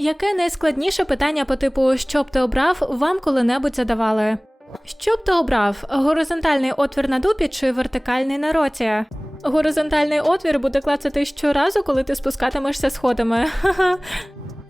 Яке найскладніше питання по типу що б ти обрав вам коли-небудь задавали? Що б ти обрав? Горизонтальний отвір на дупі чи вертикальний на роті? Горизонтальний отвір буде клацати щоразу, коли ти спускатимешся сходами.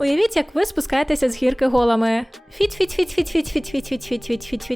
Уявіть, як ви спускаєтеся з гірки голами.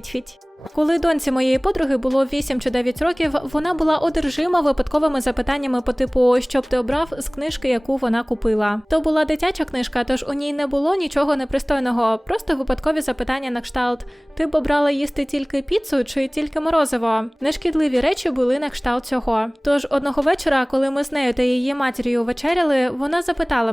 фіть коли доньці моєї подруги було 8 чи 9 років, вона була одержима випадковими запитаннями по типу що б ти обрав з книжки, яку вона купила. То була дитяча книжка, тож у ній не було нічого непристойного, просто випадкові запитання на кшталт: ти б обрала їсти тільки піцу чи тільки морозиво? Нешкідливі речі були на кшталт цього. Тож одного вечора, коли ми з нею та її матір'ю вечеряли, вона запитала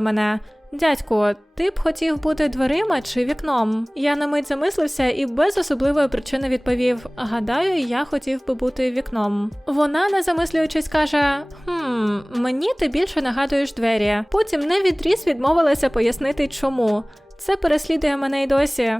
мене. Дядьку, ти б хотів бути дверима чи вікном? Я на мить замислився і без особливої причини відповів: Гадаю, я хотів би бути вікном. Вона, не замислюючись, каже: Хм, мені ти більше нагадуєш двері. Потім не відріз відмовилася пояснити, чому. Це переслідує мене й досі.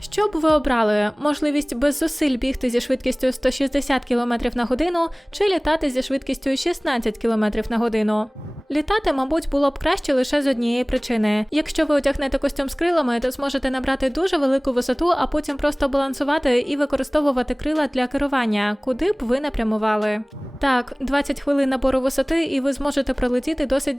Що б ви обрали? Можливість без зусиль бігти зі швидкістю 160 км на годину чи літати зі швидкістю 16 км на годину? Літати, мабуть, було б краще лише з однієї причини. Якщо ви одягнете костюм з крилами, то зможете набрати дуже велику висоту, а потім просто балансувати і використовувати крила для керування, куди б ви не прямували. Так, 20 хвилин набору висоти, і ви зможете пролетіти досить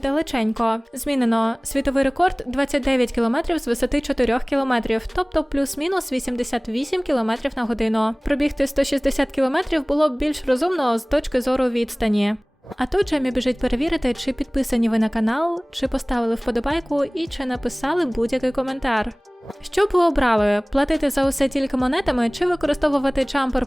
далеченько. Змінено світовий рекорд 29 км з висоти 4 км, тобто плюс-мінус 88 км на годину. Пробігти 160 км було б більш розумно з точки зору відстані. А тут Джемі біжить перевірити, чи підписані ви на канал, чи поставили вподобайку і чи написали будь-який коментар. Що б ви обрали платити за усе тільки монетами чи використовувати джампер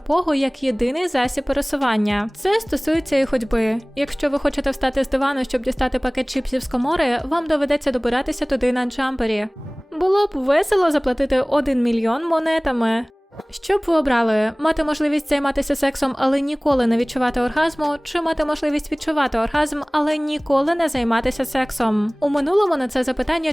погу як єдиний засіб пересування? Це стосується і ходьби. Якщо ви хочете встати з дивану, щоб дістати пакет чіпсів з комори, вам доведеться добиратися туди на джампері. Було б весело заплатити 1 мільйон монетами. Що б ви обрали? Мати можливість займатися сексом, але ніколи не відчувати оргазму, чи мати можливість відчувати оргазм, але ніколи не займатися сексом? У минулому на це запитання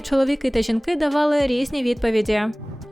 чоловіки та жінки давали різні відповіді.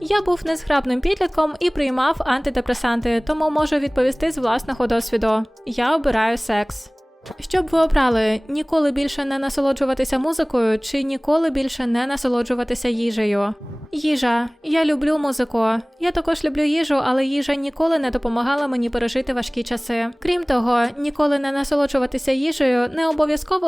Я був незграбним підлітком і приймав антидепресанти, тому можу відповісти з власного досвіду. Я обираю секс. Що б ви обрали? Ніколи більше не насолоджуватися музикою чи ніколи більше не насолоджуватися їжею? Їжа. Я люблю музику. Я також люблю їжу, але їжа ніколи не допомагала мені пережити важкі часи. Крім того, ніколи не насолоджуватися їжею не обов'язково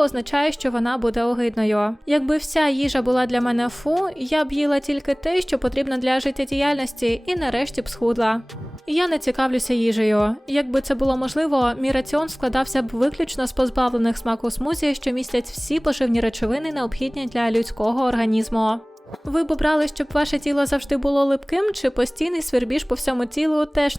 означає, що вона буде огидною. Якби вся їжа була для мене фу, я б їла тільки те, що потрібно для життєдіяльності, і нарешті б схудла. Я не цікавлюся їжею. Якби це було можливо, мій раціон складався б виключно з позбавлених смаку смузі, що містять всі поживні речовини, необхідні для людського організму. Ви б обрали, щоб ваше тіло завжди було липким, чи постійний свербіж по всьому тілу теж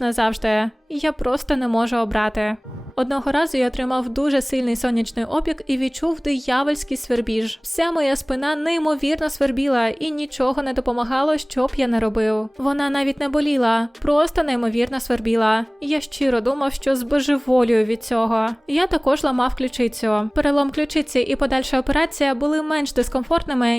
назавжди? Я просто не можу обрати. Одного разу я отримав дуже сильний сонячний опік і відчув диявольський свербіж. Вся моя спина неймовірно свербіла і нічого не допомагало, що б я не робив. Вона навіть не боліла, просто неймовірно свербіла. Я щиро думав, що збожеволюю від цього. Я також ламав ключицю. Перелом ключиці і подальша операція були менш дискомфортними,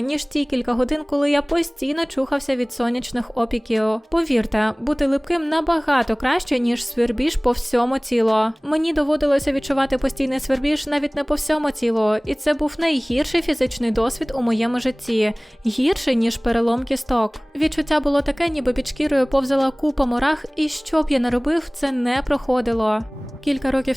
ніж ті кілька годин, коли я постійно чухався від сонячних опіків. Повірте, бути липким набагато краще, ніж свербіж по всьому тілу. Мені доводилося відчувати постійний свербіж навіть не по всьому тілу, і це був найгірший фізичний досвід у моєму житті, гірший ніж перелом кісток. Відчуття було таке, ніби під шкірою повзала купа мурах, і що б я не робив, це не проходило. Кілька років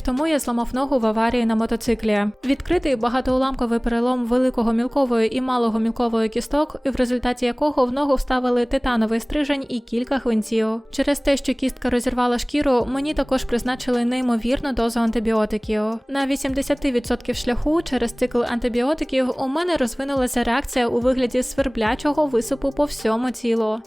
тому я зламав ногу в аварії на мотоциклі. Відкритий багатоуламковий перелом великого мілкової і малого мілкової кісток, в результаті якого в ногу вставили титановий стрижень і кілька гвинтів. Через те, що кістка розірвала шкіру, мені також призначили неймовірну дозу антибіотиків. На 80% шляху через цикл антибіотиків у мене розвинулася реакція у вигляді сверблячого висипу по всьому тілу.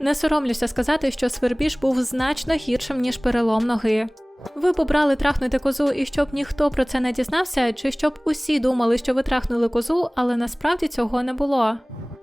Не соромлюся сказати, що свербіж був значно гіршим ніж перелом ноги. Ви побрали трахнути козу і щоб ніхто про це не дізнався, чи щоб усі думали, що ви трахнули козу, але насправді цього не було.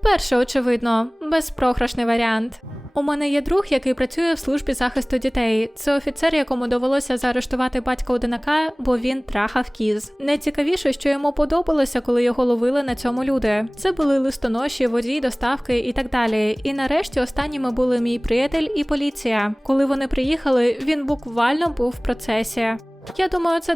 Перше, очевидно, безпрограшний варіант. У мене є друг, який працює в службі захисту дітей. Це офіцер, якому довелося заарештувати батька одинака, бо він трахав кіз. Найцікавіше, що йому подобалося, коли його ловили на цьому люди. Це були листоноші, водій, доставки і так далі. І нарешті останніми були мій приятель і поліція. Коли вони приїхали, він буквально був в процесі. Я думаю, це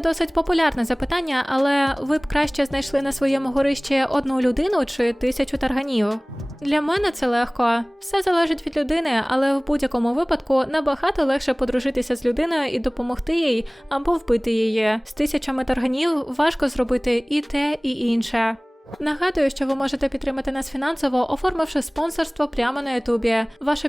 досить популярне запитання, але ви б краще знайшли на своєму горищі одну людину чи тисячу тарганів. Для мене це легко. Все залежить від людини, але в будь-якому випадку набагато легше подружитися з людиною і допомогти їй або вбити її. З тисячами тарганів важко зробити і те, і інше. Нагадую, що ви можете підтримати нас фінансово, оформивши спонсорство прямо на Ютубі. Ваша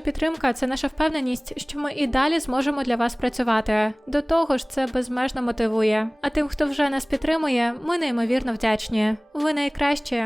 підтримка це наша впевненість, що ми і далі зможемо для вас працювати. До того ж, це безмежно мотивує. А тим, хто вже нас підтримує, ми неймовірно вдячні. Ви найкращі.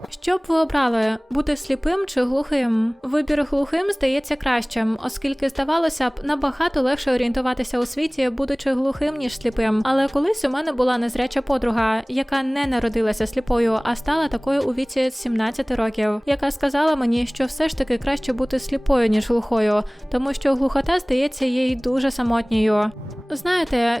Що б ви обрали бути сліпим чи глухим? Вибір глухим здається кращим, оскільки здавалося б набагато легше орієнтуватися у світі, будучи глухим ніж сліпим. Але колись у мене була незряча подруга, яка не народилася сліпою, а стала такою у віці 17 років, яка сказала мені, що все ж таки краще бути сліпою ніж глухою, тому що глухота здається їй дуже самотньою. Знаєте,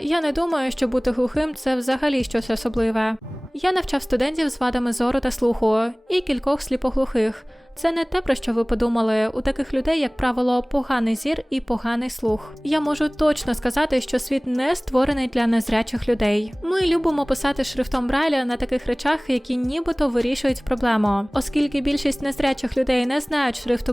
я не думаю, що бути глухим це взагалі щось особливе. Я навчав студентів з вадами зору та слуху і кількох сліпоглухих. Це не те, про що ви подумали. У таких людей, як правило, поганий зір і поганий слух. Я можу точно сказати, що світ не створений для незрячих людей. Ми любимо писати шрифтом Брайля на таких речах, які нібито вирішують проблему. Оскільки більшість незрячих людей не знають шрифту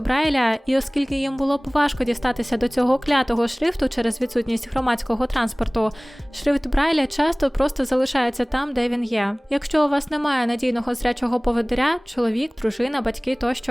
Брайля, і оскільки їм було б важко дістатися до цього клятого шрифту через відсутність громадського транспорту, шрифт Брайля часто просто залишається там, де він є. Якщо у вас немає надійного зрячого поведиря, чоловік, дружина, батьки тощо,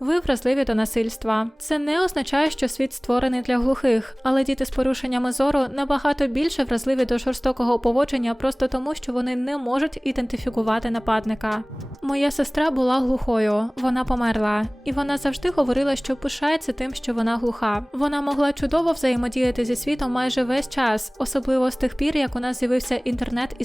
ви вразливі до насильства. Це не означає, що світ створений для глухих, але діти з порушеннями зору набагато більше вразливі до жорстокого поводження просто тому, що вони не можуть ідентифікувати нападника. Моя сестра була глухою, вона померла, і вона завжди говорила, що пишається тим, що вона глуха. Вона могла чудово взаємодіяти зі світом майже весь час, особливо з тих пір, як у нас з'явився інтернет і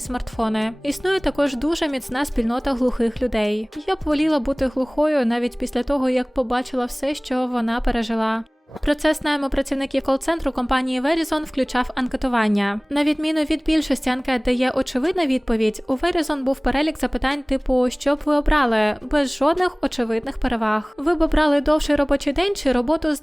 смартфони. Існує також дуже міцна спільнота глухих людей. Я б воліла бути глухою навіть після того, як побачила все, що вона пережила. Процес найму працівників кол-центру компанії Verizon включав анкетування. На відміну від більшості анкет, де є очевидна відповідь, у Verizon був перелік запитань типу що б ви обрали, без жодних очевидних переваг. Ви б обрали довший робочий день чи роботу з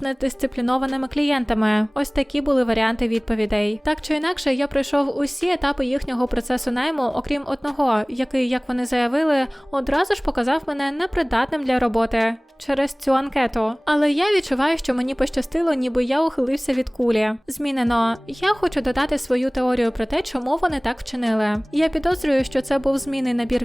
недисциплінованими клієнтами. Ось такі були варіанти відповідей. Так чи інакше, я пройшов усі етапи їхнього процесу найму, окрім одного, який, як вони заявили, одразу ж показав мене непридатним для роботи. Через цю анкету, але я відчуваю, що мені пощастило, ніби я ухилився від кулі. Змінено. Я хочу додати свою теорію про те, чому вони так вчинили. Я підозрюю, що це був змінний набір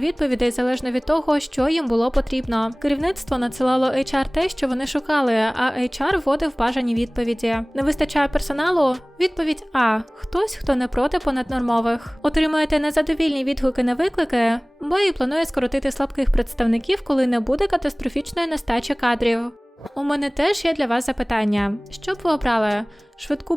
відповідей залежно від того, що їм було потрібно. Керівництво надсилало HR те, що вони шукали, а HR вводив бажані відповіді. Не вистачає персоналу? Відповідь А. Хтось, хто не проти понаднормових. Отримуєте незадовільні відгуки на виклики. Б і планує скоротити слабких представників, коли не буде катастрофічної нестачі кадрів. У мене теж є для вас запитання. Що б ви обрали? Швидку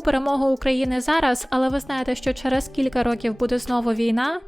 перемогу України зараз, але ви знаєте, що через кілька років буде знову війна?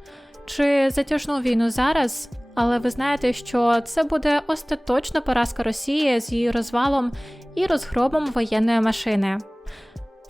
Чи затяжну війну зараз? Але ви знаєте, що це буде остаточна поразка Росії з її розвалом і розгромом воєнної машини.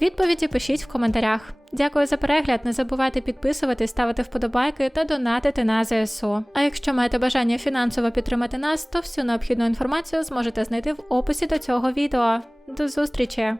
Відповіді пишіть в коментарях. Дякую за перегляд. Не забувайте підписувати, ставити вподобайки та донатити на ЗСУ. А якщо маєте бажання фінансово підтримати нас, то всю необхідну інформацію зможете знайти в описі до цього відео. До зустрічі!